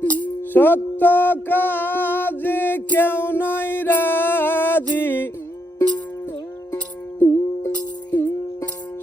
সত্য কাজে কেউ নয় রাজি।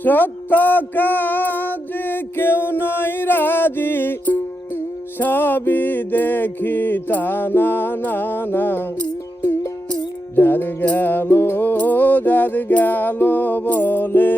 সত্য কাজে কেউ নয় রাজি। সবই দেখি তা না না না। যার গেল যার গেল বলে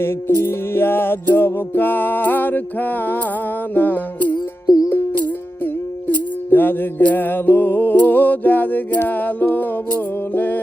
একিয়া জব কারখানা? যার গেল যার গেল বলে।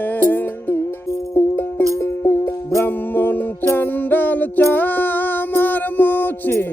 ব্রাহ্মণ চণ্ডাল চামার মুছে,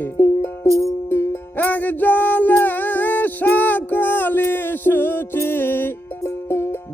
এক জলে সকলি সুচি।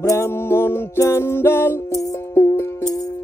ব্রাহ্মণ চণ্ডাল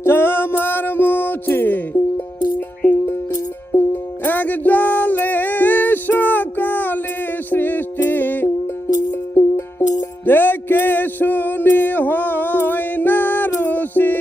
চামার মুছে, এক জলে দেখে শুনি হয় না রুচি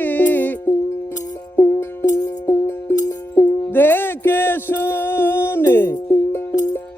দেখে শুনি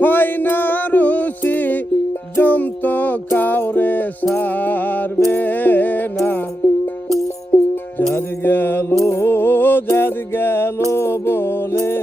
হয় না রুচি জমত কাউরে সারবে না। যাদ গেল যাদ গেল বলে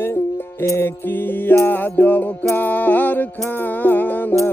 একিয়া জব কারখানা?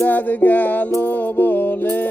যাদ গেল বলে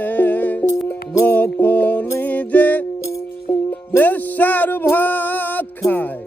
গোপনে যে বেশার ভাত খায়,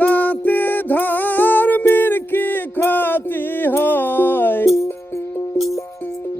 তাতে ধর্মের কি ক্ষতি হয়?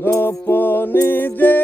গোপনে যে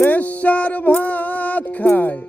বেশার ভাত খায়,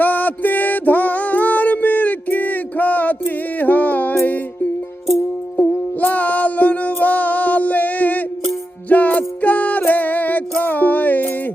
তাতে ধর্মের কি ক্ষতি হয়? কয়।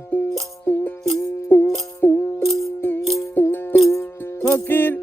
ফকির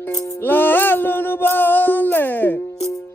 লালন বলে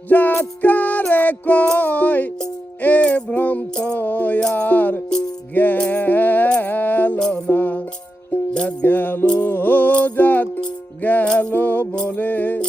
জাতকারে কয়? এ ভ্রম তো আর গেল না। জাত গেল জাত গেল বলে।